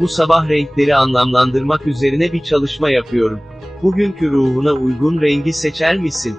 Bu sabah renkleri anlamlandırmak üzerine bir çalışma yapıyorum. Bugünkü ruhuna uygun rengi seçer misin?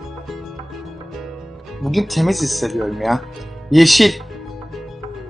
Bugün temiz hissediyorum ya. Yeşil.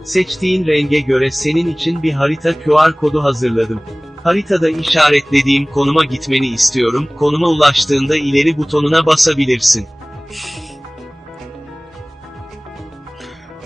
Seçtiğin renge göre senin için bir harita QR kodu hazırladım. Haritada işaretlediğim konuma gitmeni istiyorum. Konuma ulaştığında ileri butonuna basabilirsin.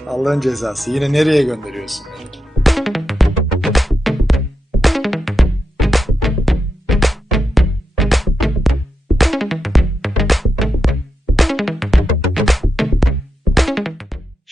Allah'ın cezası. Yine nereye gönderiyorsun beni?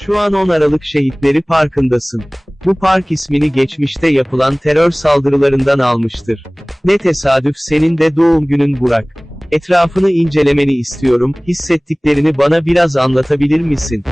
Şu an 10 Aralık Şehitleri Parkı'ndasın. Bu park ismini geçmişte yapılan terör saldırılarından almıştır. Ne tesadüf senin de doğum günün Burak. Etrafını incelemeni istiyorum, hissettiklerini bana biraz anlatabilir misin?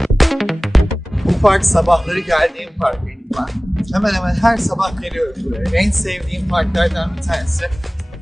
Bu park sabahları geldiğim park benim park. Hemen hemen her sabah geliyorum buraya. En sevdiğim parklardan bir tanesi.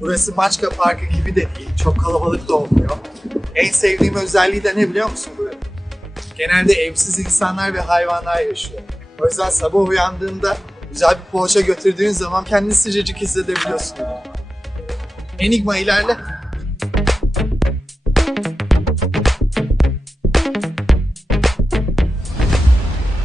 Burası Maçka Parkı gibi de değil. Çok kalabalık da olmuyor. En sevdiğim özelliği de ne biliyor musun? Genelde evsiz insanlar ve hayvanlar yaşıyor. O yüzden sabah uyandığında güzel bir poğaça götürdüğün zaman kendini sıcacık hissedebiliyorsun. Enigma ilerle.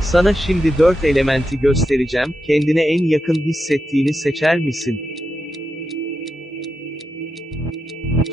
Sana şimdi 4 elementi göstereceğim, kendine en yakın hissettiğini seçer misin?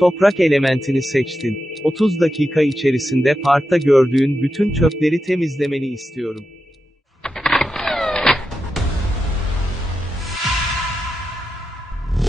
Toprak elementini seçtin. 30 dakika içerisinde parkta gördüğün bütün çöpleri temizlemeni istiyorum.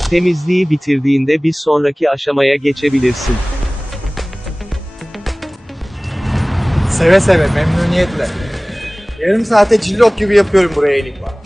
Temizliği bitirdiğinde bir sonraki aşamaya geçebilirsin. Seve seve, memnuniyetle. Yarım saate cillop gibi yapıyorum buraya Enigma.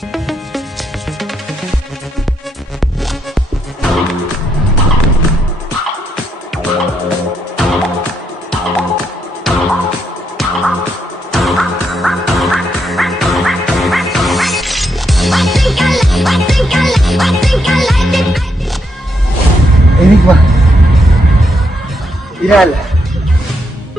İlerle.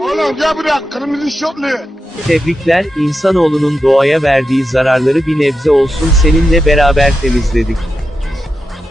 Oğlum gel buraya kırmızı şortlu. Tebrikler, insanoğlunun doğaya verdiği zararları bir nebze olsun seninle beraber temizledik.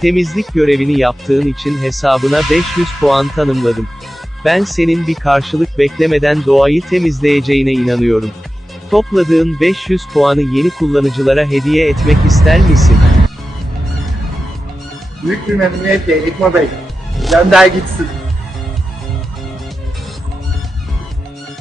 Temizlik görevini yaptığın için hesabına 500 puan tanımladım. Ben senin bir karşılık beklemeden doğayı temizleyeceğine inanıyorum. Topladığın 500 puanı yeni kullanıcılara hediye etmek ister misin? Büyük bir memnuniyetle Enigma Bey. Gönder gitsin.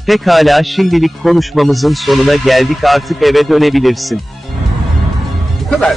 Pekala şimdilik konuşmamızın sonuna geldik artık eve dönebilirsin. Bu kadar.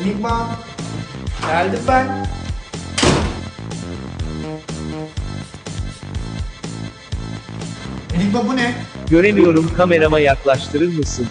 Enigma. Geldim ben. Enigma bu ne? Göremiyorum kamerama yaklaştırır mısın?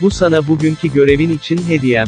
Bu sana bugünkü görevin için hediyem.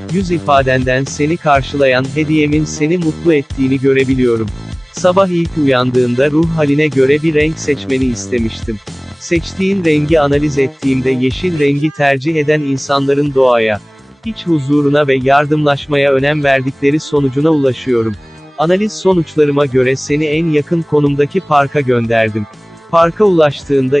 Yüz ifadenden seni karşılayan hediyemin seni mutlu ettiğini görebiliyorum. Sabah ilk uyandığında ruh haline göre bir renk seçmeni istemiştim. Seçtiğin rengi analiz ettiğimde yeşil rengi tercih eden insanların doğaya, iç huzuruna ve yardımlaşmaya önem verdikleri sonucuna ulaşıyorum. Analiz sonuçlarıma göre seni en yakın konumdaki parka gönderdim. Parka ulaştığında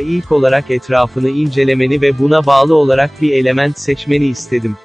ilk olarak etrafını incelemeni ve buna bağlı olarak bir element seçmeni istedim.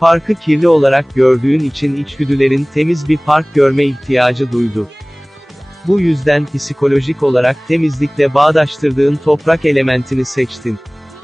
Parkı kirli olarak gördüğün için içgüdülerin temiz bir park görme ihtiyacı duydu. Bu yüzden psikolojik olarak temizlikle bağdaştırdığın toprak elementini seçtin.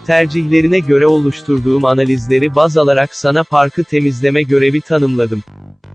Tercihlerine göre oluşturduğum analizleri baz alarak sana parkı temizleme görevi tanımladım.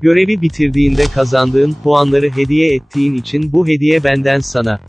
Görevi bitirdiğinde kazandığın puanları hediye ettiğin için bu hediye benden sana.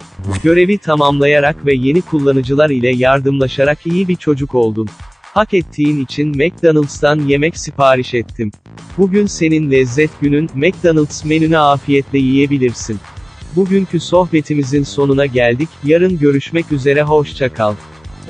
Görevi tamamlayarak ve yeni kullanıcılar ile yardımlaşarak iyi bir çocuk oldun. Hak ettiğin için McDonald's'tan yemek sipariş ettim. Bugün senin lezzet günün, McDonald's menünü afiyetle yiyebilirsin. Bugünkü sohbetimizin sonuna geldik, yarın görüşmek üzere hoşça kal.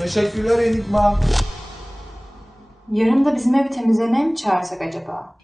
Teşekkürler Enigma. Yarın da bizim evi temizlemeye mi çağırsak acaba?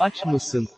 Aç mısın?